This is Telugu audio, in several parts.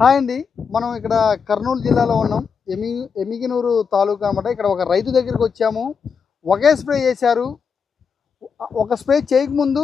హాయ్ అండి. మనం ఇక్కడ కర్నూలు జిల్లాలో ఉన్నాం. ఎమి ఎమిగినూరు తాలూకా అనమాట ఇక్కడ ఒక రైతు దగ్గరికి వచ్చాము. ఒకే స్ప్రే చేశారు. ఒక స్ప్రే చేయకముందు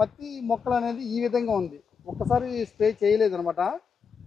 పత్తి మొక్కలు అనేది ఈ విధంగా ఉంది. ఒక్కసారి స్ప్రే చేయలేదు అనమాట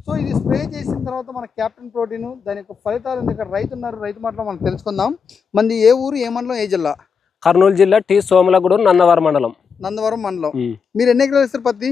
సో ఇది స్ప్రే చేసిన తర్వాత మన క్యాప్టెన్ ప్రోటీన్ దాని యొక్క ఫలితాలు? ఇక్కడ రైతు ఉన్నారు రైతు మాటలో మనం తెలుసుకుందాం. మంది ఏ ఊరు ఏ మండలం ఏ జిల్లా? కర్నూలు జిల్లా టి సోమలగూడెం నన్నవరం మండలం. నందవరం మండలం. మీరు ఎన్ని ఎకరాలు ఇస్తారు పత్తి?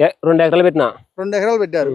రెండు ఎకరాలు పెట్టిన. రెండు ఎకరాలు పెట్టారు.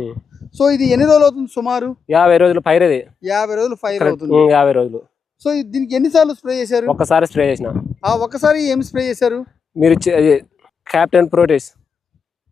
సో ఇది ఎన్ని రోజులు అవుతుంది సుమారు? యాభై రోజులు పైరది యాభై రోజులు ఫైర్ అవుతుంది. యాభై రోజులు. సో దీనికి ఎన్నిసార్లు స్ప్రే చేశారు? ఒక్కసారి స్ప్రే చేసిన. ఆ ఒక్కసారి ఏం స్ప్రే చేశారు? మీరు అది captain protein.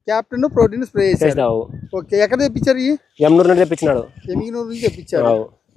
Captain protein spray చేసినావు. ఓకే ఎక్కడ తెప్పించారు ఎమ్నూరు నుండి తెప్పించినాడు. ఎమిగినూరు నుంచి తెప్పించారు.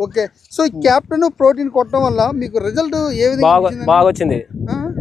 ఓకే సో ఈ క్యాప్టెన్ ప్రోటీన్ కొట్టడం వల్ల మీకు రిజల్ట్ ఏ విధంగా బాగా వచ్చింది?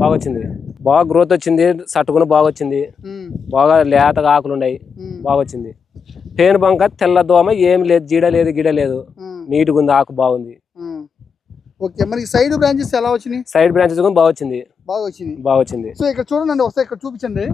బాగా వచ్చింది. బాగా గ్రోత్ వచ్చింది సట్టుకుని బాగా వచ్చింది బాగా లేతగా ఆకులు ఉన్నాయి బాగా వచ్చింది పేను బంక తెల్ల దోమ ఏం లేదు జీడ లేదు గిడ లేదు. నీట్గా ఉంది ఆకు బాగుంది. ఓకే మనకి సైడ్ బ్రాంచెస్ ఎలా వచ్చినాయి? సైడ్ బ్రాంచెస్ కూడా బాగా వచ్చింది బాగా వచ్చింది బాగా వచ్చింది సో ఇక్కడ చూడండి ఒకసారి ఇక్కడ చూపించండి.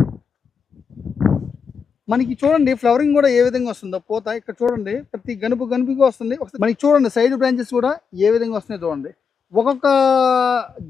మనకి చూడండి ఫ్లవరింగ్ కూడా ఏ విధంగా వస్తుందో పోత ఇక్కడ చూడండి ప్రతి గనుపు గనుపుగా వస్తుంది. మనకి చూడండి సైడ్ బ్రాంచెస్ కూడా ఏ విధంగా వస్తున్నాయి చూడండి. ఒక్కొక్క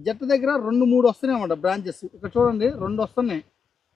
జట్టు దగ్గర రెండు మూడు వస్తున్నాయి అన్నమాట బ్రాంచెస్ ఇక్కడ చూడండి రెండు వస్తున్నాయి.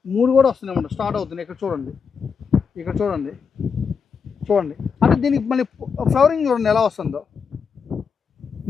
మూడు కూడా వస్తున్నాయి అన్నమాట స్టార్ట్ అవుతున్నాయి. ఇక్కడ చూడండి. ఇక్కడ చూడండి. చూడంండి. అంటే దీనికి మళ్ళీ ఫ్లవరింగ్ చూడండి ఎలా వస్తుందో.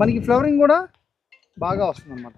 మనకి ఫ్లవరింగ్ కూడా బాగా వస్తుంది అనమాట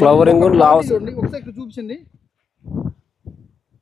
ఫ్లవరింగ్ లావ్ చూడండి. ఒకసారి ఇక్కడ చూపించండి.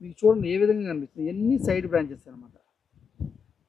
మీకు చూడండి ఏ విధంగా కనిపిస్తుంది. ఎన్ని సైడ్ బ్రాంచెస్ అనమాట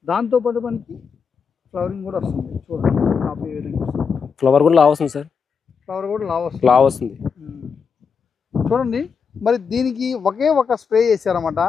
దాంతోపాటు మనకి ఫ్లవరింగ్ కూడా వస్తుంది. చూడండి. కాపు ఏ విధంగా వస్తుంది. ఫ్లవర్ కూడా లావ్ వస్తుంది సార్. ఫ్లవర్ కూడా లావ్ వస్తుంది లావ్ వస్తుంది. చూడండి మరి దీనికి ఒకే ఒక స్ప్రే చేశారన్నమాట.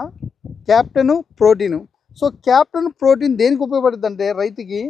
Captain protein. So captain protein దేనికి ఉపయోగపడుతుంది అంటే రైతుకి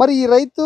మరి ఈ రైతు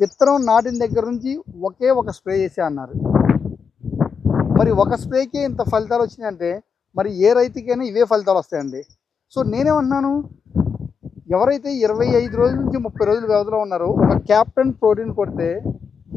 విత్తనం నాటిన దగ్గర నుంచి ఒకే ఒక స్ప్రే చేసే అన్నారు. మరి ఒక స్ప్రేకే ఇంత ఫలితాలు వచ్చినాయంటే మరి ఏ రైతుకైనా ఇవే ఫలితాలు వస్తాయండి. సో నేనేమన్నాను ఎవరైతే ఇరవై ఐదు రోజుల నుంచి ముప్పై రోజుల వ్యవధిలో ఉన్నారో ఒక క్యాప్టెన్ ప్రోటీన్ కొడితే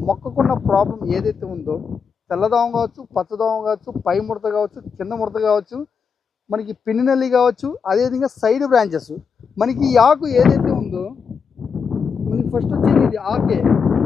మొక్కకున్న ప్రాబ్లం ఏదైతే ఉందో తెల్లదోమ కావచ్చు పచ్చదోమ కావచ్చు పై ముడత కావచ్చు కింద ముడత కావచ్చు మనకి పిన్ని నల్లి కావచ్చు అదేవిధంగా సైడ్ బ్రాంచెస్. మనకి ఈ ఆకు ఏదైతే ఉందో మనకి ఫస్ట్ వచ్చేది ఇది ఆకే.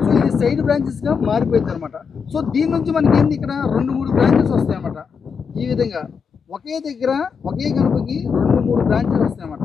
సో ఇది సైడ్ బ్రాంచెస్గా మారిపోయింది అనమాట సో దీని నుంచి మనకి ఏంది ఇక్కడ రెండు మూడు బ్రాంచెస్ వస్తాయన్నమాట. ఈ విధంగా ఒకే దగ్గర ఒకే గనుపుకి రెండు మూడు బ్రాంచెస్ వస్తాయన్నమాట.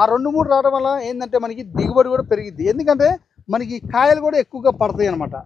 ఆ రెండు మూడు రావడం వల్ల ఏంటంటే మనకి దిగుబడి కూడా పెరిగిద్ది. ఎందుకంటే మనకి కాయలు కూడా ఎక్కువగా పడతాయి అనమాట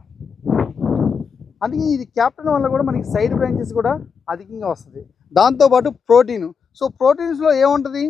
అందుకే ఇది క్యాప్టెన్ వల్ల కూడా మనకి సైడ్ బ్రాంచెస్ కూడా అధికంగా వస్తుంది. దాంతోపాటు ప్రోటీన్. సో ప్రోటీన్స్లో ఏముంటుంది?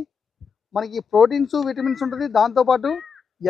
మనకి ప్రోటీన్స్ విటమిన్స్ ఉంటుంది. దాంతోపాటు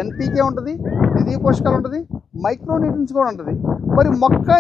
ఎన్పీకే ఉంటుంది ద్వితీయ పోషకాలు ఉంటుంది మైక్రోన్యూట్రిన్స్ కూడా ఉంటుంది. మరి మొక్క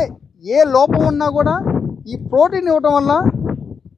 ఏ లోపం ఉన్నా కూడా ఈ ప్రోటీన్ ఇవ్వటం వల్ల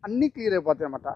అన్నీ క్లియర్ అయిపోతాయి అన్నమాట.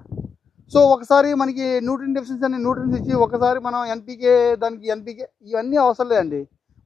సో ఒకసారి మనకి న్యూట్రిన్ డెఫిషియన్సీ అని న్యూట్రిన్స్ ఇచ్చి ఒకసారి మనం ఎన్పికే దానికి ఎన్పికే ఇవన్నీ అవసరం లేదండి.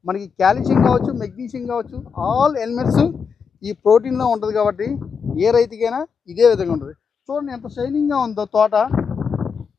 మనకి క్యాల్షియం కావచ్చు మెగ్నీషియం కావచ్చు ఆల్ ఎలిమెంట్స్ ఈ ప్రోటీన్లో ఉంటుంది కాబట్టి ఏ రైతుకైనా ఇదే విధంగా ఉంటుంది. చూడండి ఎంత షైనింగ్గా ఉందో తోట.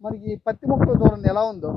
మనకి పత్తి మొక్క చూడండి ఎలా ఉందో.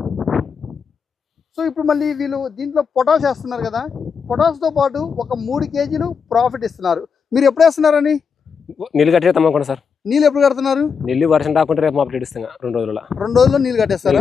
సో ఇప్పుడు మళ్ళీ వీళ్ళు దీంట్లో పొటాష్ వేస్తున్నారు కదా. పొటాష్తో పాటు ఒక మూడు కేజీలు ప్రాఫిట్ ఇస్తున్నారు. మీరు ఎప్పుడు వేస్తున్నారని నీళ్ళు కట్టే తమ్మకుండా సార్. నీళ్ళు ఎప్పుడు కడుతున్నారు? నీళ్ళు వర్షం రాకుంటే రేపు మాపు ఇస్తాం రెండు రోజుల రెండు రోజుల్లో నీళ్ళు కట్టేస్తారా?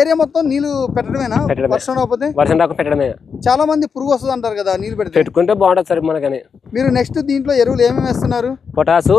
ఏరియా మొత్తం నీళ్ళు పెట్టడమేనా? పెట్టడమే. వర్షం రాకపోతే? వర్షం రాకుండా పెట్టడమే. చాలా మంది పురుగు వస్తుంది అంటారు కదా నీళ్ళు పెడితే. పెట్టుకుంటే బాగుంటుంది సార్ మనకని. మీరు నెక్స్ట్ దీంట్లో ఎరువులు ఏమేమి వేస్తున్నారు? పొటాసు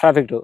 ట్రాఫిక్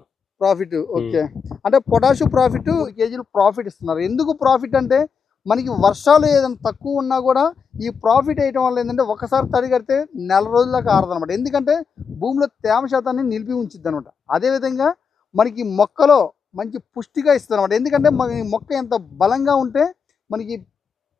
ప్రాఫిట్ ఓకే. అంటే పొటాష్ ప్రాఫిట్ కేజీలు ప్రాఫిట్ ఇస్తున్నారు. ఎందుకు ప్రాఫిట్ అంటే మనకి వర్షాలు ఏదైనా తక్కువ ఉన్నా కూడా ఈ ప్రాఫిట్ వేయటం వల్ల ఏంటంటే ఒకసారి తడి కడితే నెల రోజులకు దాకా ఆరదనమాట ఎందుకంటే భూమిలో తేమ శాతాన్ని నిలిపి ఉంచిద్ది అనమాట అదేవిధంగా మనకి మొక్కలో మంచి పుష్టిగా ఇస్తుంది అనమాట ఎందుకంటే మన ఈ మొక్క ఎంత బలంగా ఉంటే మనకి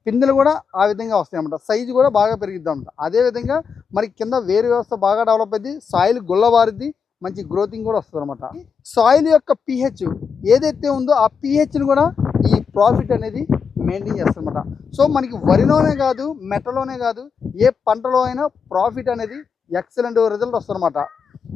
పిందెలు కూడా ఆ విధంగా వస్తాయి సైజు కూడా బాగా పెరిగిద్ది అనమాట అదేవిధంగా మనకి కింద వేరు వ్యవస్థ బాగా డెవలప్ అయింది సాయిల్ గుల్లబారిద్ది మంచి గ్రోతింగ్ కూడా వస్తుంది అనమాట సాయిల్ యొక్క పిహెచ్ ఏదైతే ఉందో ఆ పిహెచ్ని కూడా ఈ ప్రాఫిట్ అనేది మెయింటైన్ చేస్తారనమాట సో మనకి వరిలోనే కాదు మెట్టలోనే కాదు ఏ పంటలో అయినా ప్రాఫిట్ అనేది ఎక్సలెంట్ రిజల్ట్ వస్తుందన్నమాట.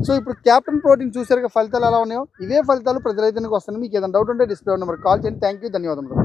సో ఇప్పుడు క్యాప్టెన్ ప్రోటీన్ చూసారు ఫలితాలు ఎలా ఉన్నాయో ఇవే ఫలితాలు ప్రతి రైతునికి వస్తాయి మీకు ఏదైనా డౌట్ ఉంటే డిస్ప్లే నెంబర్ కాల్ చేయండి. థ్యాంక్ యూ ధన్యవాదములు.